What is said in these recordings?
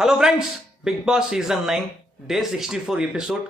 Hello friends big boss season nine day sixty four episode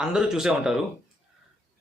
అందరూ చూసే ఉంటారు.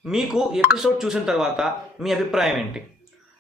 మీకు ఎపిసోడ్ చూసిన తర్వాత మీ అభిప్రాయం ఏంటి?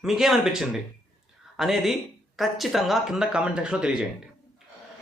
మీకేమనిపించింది? అనేది ఖచ్చితంగా కింద కామెంట్ సెక్షన్లో తెలియజేయండి.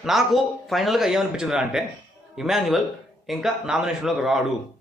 నాకు ఫైనల్గా ఏమనిపించింది అంటే ఇమాన్యువల్ ఇంకా నామినేషన్లోకి రాడు.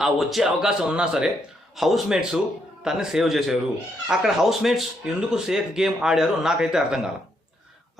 ఆ వచ్చే అవకాశం ఉన్నా సరే హౌస్ మేట్స్ తనని సేవ్ చేశారు. అక్కడ హౌస్ మేట్స్ ఎందుకు సేఫ్ గేమ్ ఆడారో నాకైతే అర్థం కాలేదు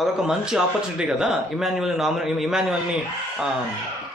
అదొక మంచి ఆపర్చునిటీ కదా ఇమాన్యువల్ని నామినే ఇమాన్యువల్ని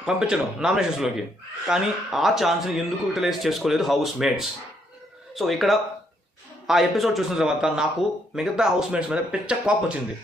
పంపించడం నామినేషన్స్లోకి. కానీ ఆ ఛాన్స్ని ఎందుకు యూటిలైజ్ చేసుకోలేదు హౌస్ మేట్స్ సో ఇక్కడ ఆ ఎపిసోడ్ చూసిన తర్వాత నాకు మిగతా హౌస్ మేట్స్ మీద పిచ్చ కోపం వచ్చింది.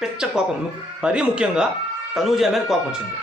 పిచ్చ కోపం. మరీ ముఖ్యంగా తనూజ మీద కోపం వచ్చింది.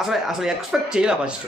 అసలు అసలు ఎక్స్పెక్ట్ చేయలే ఫస్ట్.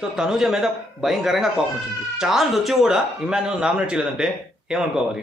సో తనూజ మీద భయంకరంగా కోపం వచ్చింది. ఛాన్స్ వచ్చి కూడా ఇమాన్యువల్ నామినేట్ చేయలేదంటే ఏమనుకోవాలి?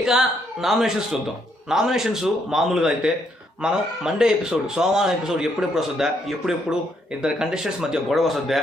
ఇక నామినేషన్స్ చూద్దాం. నామినేషన్స్ మామూలుగా అయితే మనం మండే ఎపిసోడ్ సోమవారం ఎపిసోడ్ ఎప్పుడెప్పుడు వస్తుందా? ఎప్పుడెప్పుడు? ఇద్దరు కంటెస్టెంట్స్ మధ్య గొడవ వస్తుందా?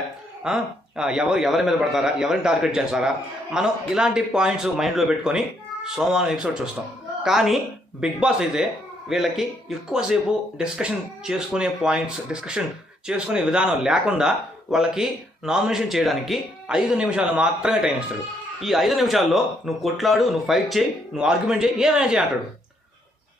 ఎవరు ఎవరి మీద పడతారా? ఎవరిని టార్గెట్ చేస్తారా? మనం ఇలాంటి పాయింట్స్ మైండ్లో పెట్టుకొని సోమవారం ఎపిసోడ్ చూస్తాం. కానీ బిగ్ బాస్ అయితే వీళ్ళకి ఎక్కువసేపు డిస్కషన్ చేసుకునే పాయింట్స్ డిస్కషన్ చేసుకునే విధానం లేకుండా వాళ్ళకి నామినేషన్ చేయడానికి ఐదు నిమిషాలు మాత్రమే టైం ఇస్తాడు. ఈ ఐదు నిమిషాల్లో నువ్వు కొట్లాడు నువ్వు ఫైట్ చేయి నువ్వు ఆర్గ్యుమెంట్ చేయి ఏమైనా చేయి అంటాడు.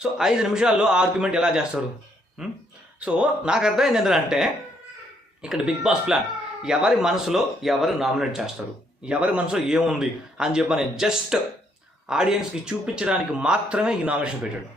సో ఐదు నిమిషాల్లో ఆర్గ్యుమెంట్ ఎలా చేస్తారు? సో నాకు అర్థమైంది ఏంటంటే ఇక్కడ బిగ్ బాస్ ప్లాన్. ఎవరి మనసులో ఎవరు నామినేట్ చేస్తారు? ఎవరి మనసులో ఏముంది అని చెప్పని జస్ట్ ఆడియన్స్కి చూపించడానికి మాత్రమే ఈ నామినేషన్ పెట్టాడు.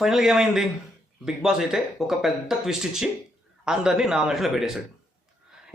ఫైనల్గా ఏమైంది? బిగ్ బాస్ అయితే ఒక పెద్ద ట్విస్ట్ ఇచ్చి అందరినీ నామినేషన్లో పెట్టేశాడు.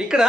ఇక్కడ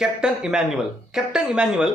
కెప్టెన్ ఇమాన్యువల్. కెప్టెన్ ఇమాన్యువల్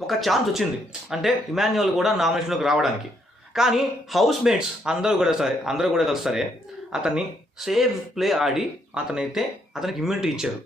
ఒక ఛాన్స్ వచ్చింది. అంటే ఇమాన్యువల్ కూడా నామినేషన్లోకి రావడానికి. కానీ హౌస్ మేట్స్ అందరూ కూడా సరే అందరూ కూడా సరే అతన్ని సేఫ్ ప్లే ఆడి అతనైతే అతనికి ఇమ్యూనిటీ ఇచ్చారు.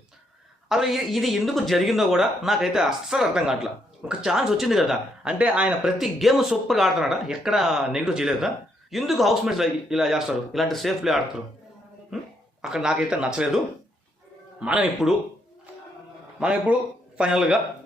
అసలు ఇది ఎందుకు జరిగిందో కూడా నాకైతే అస్సలు అర్థం కావట్లా. ఒక ఛాన్స్ వచ్చింది కదా. అంటే ఆయన ప్రతి గేమ్ సూపర్గా ఆడుతున్నాడా? ఎక్కడ నెగిటివ్ చేయలేదా? ఎందుకు హౌస్ మేట్స్ ఇలా చేస్తారు? ఇలాంటి సేఫ్ ప్లే ఆడతారు? అక్కడ నాకైతే నచ్చలేదు. మనం ఇప్పుడు మనం ఇప్పుడు ఫైనల్గా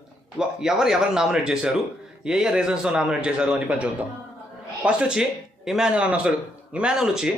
ఎవరు ఎవరు నామినేట్ చేశారు? ఏ ఏ రీజన్స్తో నామినేట్ చేశారు అని చెప్పని చూద్దాం. ఫస్ట్ వచ్చి ఇమాన్యుల్ అని వస్తాడు. ఇమాన్యుల్ వచ్చి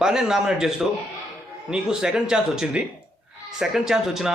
బర్నీని నామినేట్ చేస్తూ నీకు సెకండ్ ఛాన్స్ వచ్చింది. సెకండ్ ఛాన్స్ వచ్చినా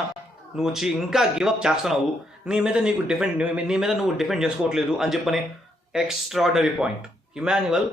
నువ్వు వచ్చి ఇంకా గివప్ చేస్తున్నావు. నీ మీద నీకు డిఫెండ్ నీ మీద నువ్వు డిఫెండ్ చేసుకోవట్లేదు అని చెప్పని ఎక్స్ట్రాడనరీ పాయింట్ ఇమాన్యువల్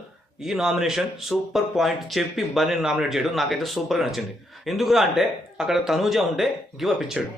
ఈ నామినేషన్ సూపర్ పాయింట్ చెప్పి బర్నీని నామినేట్ చేయడం నాకైతే సూపర్గా నచ్చింది. ఎందుకురా అంటే అక్కడ తనూజ ఉంటే గివప్ ఇచ్చాడు.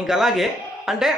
ఇంకా అలాగే అంటే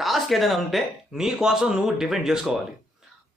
టాస్క్ ఏదైనా ఉంటే నీ కోసం నువ్వు డిఫెండ్ చేసుకోవాలి.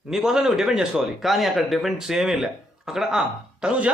నీకోసం నువ్వు డిఫెండ్ చేసుకోవాలి. కానీ అక్కడ డిఫెండ్స్ ఏమీ లే. అక్కడ ఆ, తనూజ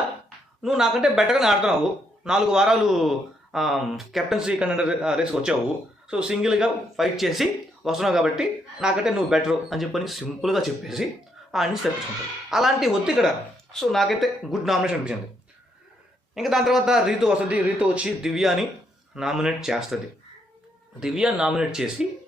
నువ్వు నాకంటే బెటర్గానే ఆడుతున్నావు. నాలుగు వారాలు కెప్టెన్సీ కంటెండర్ రేస్కి వచ్చావు. సో సింగిల్గా ఫైట్ చేసి వస్తున్నావు కాబట్టి నాకంటే నువ్వు బెటర్ అని చెప్పని సింపుల్గా చెప్పేసి ఆ నుంచి తెప్పించుకుంటాడు అలాంటి ఒత్తి ఇక్కడ. సో నాకైతే గుడ్ నామినేషన్ అనిపించింది. ఇంకా దాని తర్వాత రీతు వస్తుంది రీతు వచ్చి దివ్యాని నామినేట్ చేస్తుంది. దివ్య నామినేట్ చేసి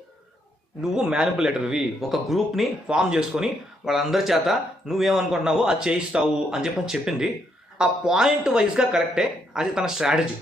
నువ్వు మ్యానిపులేటర్వి ఒక గ్రూప్ని ఫామ్ చేసుకొని వాళ్ళందరి చేత నువ్వేమనుకుంటున్నావో అది చేయిస్తావు అని చెప్పని చెప్పింది. ఆ పాయింట్ వైజ్గా కరెక్టే అది తన స్ట్రాటజీ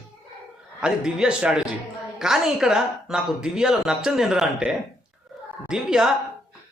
అది దివ్య స్ట్రాటజీ కానీ ఇక్కడ నాకు దివ్యలో నచ్చింది ఏంటంటే అంటే దివ్య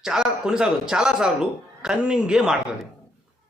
చాలా కొన్నిసార్లు చాలాసార్లు కన్నింగ్ గేమ్ ఆడుతుంది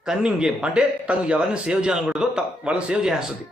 కన్నింగ్ గేమ్ అంటే తను ఎవరిని సేవ్ చేయాలనుకుంటుందో త- సేవ్ చేసేస్తుంది.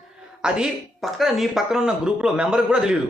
అది పక్కన నీ పక్కన ఉన్న గ్రూప్లో మెంబర్కి కూడా తెలియదు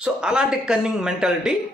సో అలాంటి కన్నింగ్ మెంటాలిటీ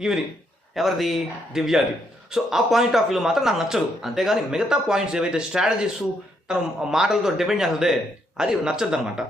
ఈవిని. ఎవరిది? దివ్యాది. సో ఆ పాయింట్ ఆఫ్ వ్యూ మాత్రం నాకు నచ్చదు. అంతేగాని మిగతా పాయింట్స్ ఏవైతే స్ట్రాటజీస్ తన మాటలతో డిపెండ్ చేస్తుందే అది నచ్చదు అనమాట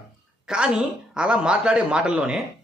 కానీ అలా మాట్లాడే మాటల్లోనే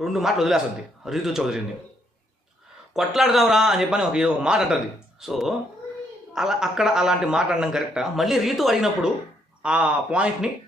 రెండు మాటలు వదిలేస్తుంది రీతు చౌదరిని. కొట్లాడదాంరా అని చెప్పని ఒక మాట అంటుంది. సో అలా అక్కడ అలాంటి మాట అనడం కరెక్టా మళ్ళీ రీతు అడిగినప్పుడు ఆ పాయింట్ని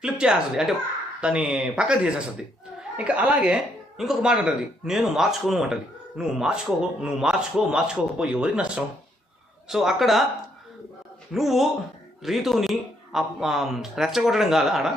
ఫ్లిప్ చేస్తుంది. అంటే దాన్ని పక్కకు తీసేస్తుంది. ఇంకా అలాగే ఇంకొక మాట అంటది నేను మార్చుకోను అంటది. నువ్వు మార్చుకో నువ్వు మార్చుకో మార్చుకోకపో ఎవరికి నష్టం? సో అక్కడ నువ్వు రీతుని రెచ్చగొట్టడం కాదా ఆడ?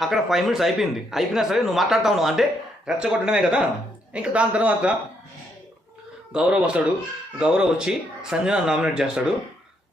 అక్కడ ఫైవ్ మినిట్స్ అయిపోయింది. అయిపోయినా సరే నువ్వు మాట్లాడుతా ఉన్నావు. అంటే రెచ్చగొట్టడమే కదా? ఇంకా దాని తర్వాత గౌరవ్ వస్తాడు గౌరవ్ వచ్చి సంజన నామినేట్ చేస్తాడు.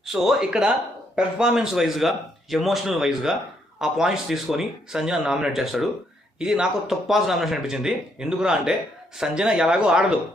సో ఇక్కడ పెర్ఫార్మెన్స్ వైజ్గా ఎమోషనల్ వైజ్గా ఆ పాయింట్స్ తీసుకొని సంజన నామినేట్ చేస్తాడు. ఇది నాకు తొప్పాస్ నామినేషన్ అనిపించింది. ఎందుకురా అంటే సంజన ఎలాగో ఆడదు.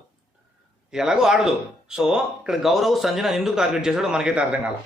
ఎలాగో ఆడదు. సో ఇక్కడ గౌరవ్ సంజన ఎందుకు టార్గెట్ చేశాడో మనకైతే అర్థం కాల.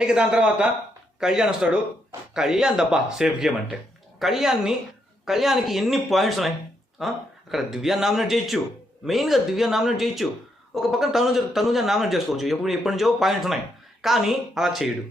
ఇక దాని తర్వాత కళ్యాణ్ వస్తాడు. కళ్యాణ్ దబ్బా సేఫ్ గేమ్ అంటే. కళ్యాణ్ని కళ్యాణ్కి ఎన్ని పాయింట్స్ ఉన్నాయి? అక్కడ దివ్య నామినేట్ చేయొచ్చు. మెయిన్గా దివ్య నామినేట్ చేయొచ్చు. ఒక పక్కన తనుజ తనుజ నామినేట్ చేసుకోవచ్చు. ఎప్పుడు ఎప్పటి నుంచో పాయింట్స్ ఉన్నాయి. కానీ అలా చేయడు.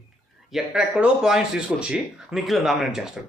ఎక్కడెక్కడో పాయింట్స్ తీసుకొచ్చి నిఖిల్ నామినేట్ చేస్తాడు.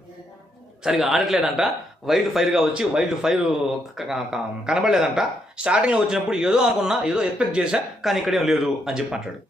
సరిగా ఆడట్లేదంట. వైల్డ్ ఫైర్గా వచ్చి వైల్డ్ ఫైర్ కనబడలేదంట. స్టార్టింగ్లో వచ్చినప్పుడు ఏదో అనుకున్నా ఏదో ఎక్స్పెక్ట్ చేశా కానీ ఇక్కడేం లేదు అని చెప్పి అంటాడు.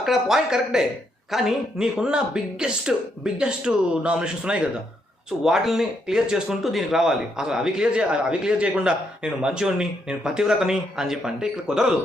అక్కడ పాయింట్ కరెక్టే కానీ నీకున్న బిగ్గెస్ట్ బిగ్గెస్ట్ నామినేషన్స్ ఉన్నాయి కదా. సో వాటిని క్లియర్ చేసుకుంటూ దీనికి రావాలి. అసలు అవి క్లియర్ చే అవి క్లియర్ చేయకుండా నేను మంచివాడిని నేను పతివ్రతని అని చెప్పి అంటే ఇక్కడ కుదరదు.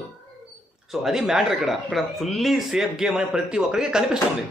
సో అది మ్యాటర్ ఇక్కడ. ఇక్కడ ఫుల్లీ సేఫ్ గేమ్ అనే ప్రతి ఒక్కరికి కనిపిస్తుంది.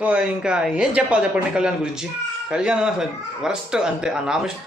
సో ఇంకా ఏం చెప్పాలి చెప్పండి కళ్యాణ్ గురించి? కళ్యాణ్ అసలు వరస్ట్ అంతే. ఆ నామినేషన్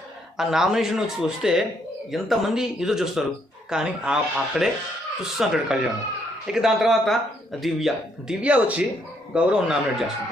ఆ నామినేషన్ వచ్చి వస్తే ఎంతమంది ఎదురు చూస్తారు? కానీ ఆ- అక్కడే చూస్తుంటాడు కళ్యాణ్. ఇక దాని తర్వాత దివ్య. దివ్య వచ్చి గౌరవం నామినేట్ చేస్తుంది.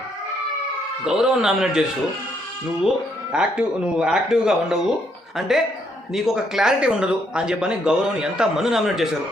గౌరవం నామినేట్ చేస్తూ నువ్వు యాక్టివ్ నువ్వు యాక్టివ్గా ఉండవు. అంటే నీకు ఒక క్లారిటీ ఉండదు అని చెప్పని గౌరవం ఎంత మంది నామినేట్ చేశారు?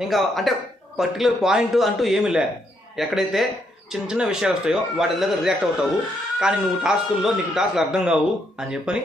ఇంకా అంటే పర్టికులర్ పాయింట్ అంటూ ఏమీ లే. ఎక్కడైతే చిన్న చిన్న విషయాలు వస్తాయో వాటి దగ్గర రియాక్ట్ అవుతావు. కానీ నువ్వు టాస్కుల్లో నీకు టాస్క్లు అర్థం కావు అని చెప్పని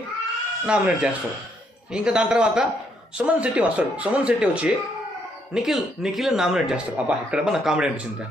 నామినేట్ చేస్తాడు. ఇంకా దాని తర్వాత సుమన్ శెట్టి వస్తాడు. సుమన్ శెట్టి వచ్చి నిఖిల్ నిఖిల్ నామినేట్ చేస్తాడు. అబ్బా ఇక్కడ నాకు కామెడీ అనిపించింది?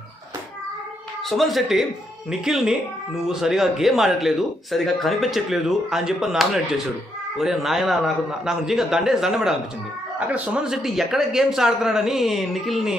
సుమన్ శెట్టి నిఖిల్ని నువ్వు సరిగా గేమ్ ఆడట్లేదు సరిగా కనిపించట్లేదు అని చెప్పి నామినేట్ చేశాడు. ఒరే నాయన నాకు నాకు నిజంగా దండే దండబడాలనిపించింది అక్కడ సుమన్ శెట్టి ఎక్కడ గేమ్స్ ఆడుతున్నాడని నిఖిల్ని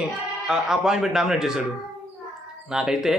అపాయింట్మెంట్ ఆ పాయింట్ పెట్టి నామినేట్ చేశాడు. నాకైతే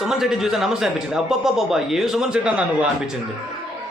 సుమన్ శెట్టి చూస్తే నమస్తే అనిపించింది. అబ్బబ్బబ్బబ్బా ఏ సుమన్ శెట్టి అన్నా నువ్వు అనిపించింది?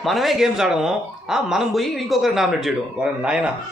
మనమే గేమ్స్ ఆడము. ఆ, మనం పోయి ఇంకొకరు నామినేట్ చేయడం. వాళ్ళ నాయన.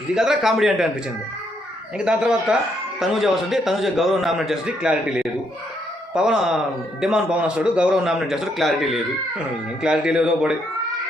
ఇది కదరా కామెడీ అంటే అనిపించింది. ఇంకా దాని తర్వాత తనూజ వస్తుంది. తనూజ గౌరవం నామినేట్ చేస్తుంది. క్లారిటీ లేదు. పవన్ డిమాండ్ పవన్ వస్తాడు. గౌరవం నామినేట్ చేస్తాడు. క్లారిటీ లేదు. క్లారిటీ లేదో బడి.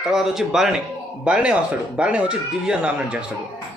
తర్వాత వచ్చి భరణి. భరణి వస్తాడు. భరణి వచ్చి దివ్య నామినేట్ చేస్తాడు.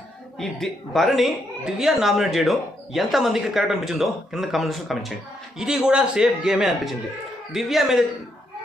ఈ ది భరణి దివ్య నామినేట్ చేయడం ఎంతమందికి కరెక్ట్ అనిపించిందో కింద కమెంట్స్లో కమెంట్ చేయండి. ఇది కూడా సేఫ్ గేమే అనిపించింది. దివ్య మీద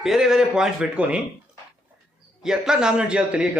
వేరే వేరే పాయింట్స్ పెట్టుకొని ఎట్లా నామినేట్ చేయాలో తెలియక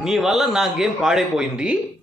నీ వల్ల నా గేమ్ పాడైపోయింది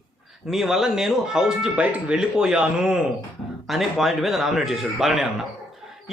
నీ వల్ల నేను హౌస్ నుంచి బయటికి వెళ్ళిపోయాను అనే పాయింట్ మీద నామినేట్ చేశాడు బాగానే అన్న.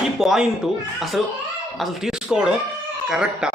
ఈ పాయింట్ అసలు అసలు తీసుకోవడం కరెక్టా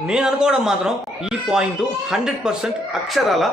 నేను అనుకోవడం మాత్రం ఈ పాయింట్ హండ్రెడ్ పర్సెంట్ అక్షరాల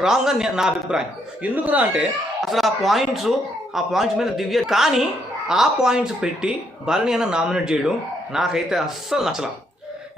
రాంగ్ అని నా అభిప్రాయం. ఎందుకురా అంటే అసలు ఆ పాయింట్స్ ఆ పాయింట్స్ మీద దివ్య కానీ ఆ పాయింట్స్ పెట్టి భరణి అయినా నామినేట్ చేయడం నాకైతే అస్సలు నచ్చల.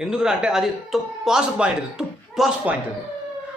ఎందుకురా అంటే అది తుప్పాస్ పాయింట్ ఇది తుప్పాస్ పాయింట్ అది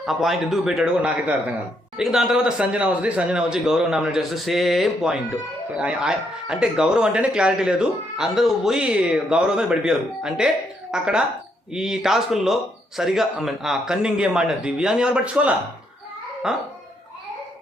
ఆ పాయింట్ ఎందుకు పెట్టాడు కూడా నాకైతే అర్థం కాదు. ఇక దాని తర్వాత సంజన వస్తుంది. సంజన వచ్చి గౌరవ్ నామినేట్ చేస్తే సేమ్ పాయింట్ ఆయ- అంటే గౌరవ్ అంటేనే క్లారిటీ లేదు. అందరూ పోయి గౌరవ్ మీద పడిపోయారు. అంటే అక్కడ ఈ టాస్కుల్లో సరిగా ఐ మీన్ ఆ కన్నింగ్ గేమ్ ఆడిన దివ్యాన్ని ఎవరు పట్టించుకోవాలా?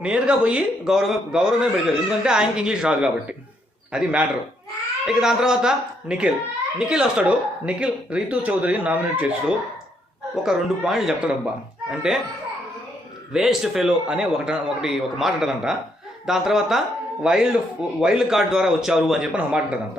నేరుగా పోయి గౌరవ గౌరవమే పెడతారు ఎందుకంటే ఆయనకి ఇంగ్లీష్ రాదు కాబట్టి. అది మ్యాటర్. ఇక దాని తర్వాత నిఖిల్. నిఖిల్ వస్తాడు. నిఖిల్ రీతు చౌదరి నామినేట్ చేస్తూ ఒక రెండు పాయింట్లు చెప్తాడబ్బా. అంటే వేస్ట్ ఫెలో అనే ఒకట ఒకటి ఒక మాట ఉంటుందంట దాని తర్వాత వైల్డ్ వైల్డ్ కార్డ్ ద్వారా వచ్చారు అని చెప్పి ఒక మాట ఉంటుందంట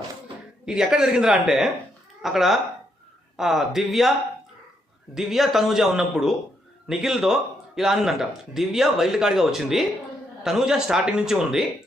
ఇది ఎక్కడ జరిగిందిరా అంటే అక్కడ దివ్య దివ్య తనూజ ఉన్నప్పుడు నిఖిల్తో ఇలా అనిందంట దివ్య వైల్డ్ కార్డ్గా వచ్చింది. తనూజ స్టార్టింగ్ నుంచి ఉంది.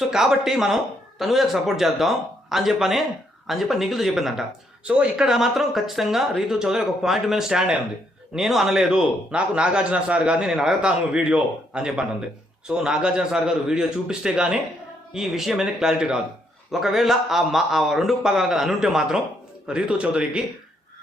సో కాబట్టి మనం తనూజకు సపోర్ట్ చేద్దాం అని చెప్పని అని చెప్పి నిఖిల్తో చెప్పిందంట. సో ఇక్కడ మాత్రం ఖచ్చితంగా రీతు చౌదరి ఒక పాయింట్ మీద స్టాండ్ అయి ఉంది. నేను అనలేదు. నాకు నాగార్జున సార్ గారిని నేను అడగతాను వీడియో అని చెప్పి అంటుంది so Nagarjuna sir garu video చూపిస్తే కానీ ఈ విషయం మీద క్లారిటీ రాదు. ఒకవేళ ఆ మా ఆ రెండు పదాలు అనుంటే మాత్రం రీతు చౌదరికి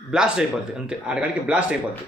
బ్లాస్ట్ అయిపోద్ది. అంతే. ఆడగాడికి బ్లాస్ట్ అయిపోద్ది.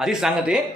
అది సంగతి.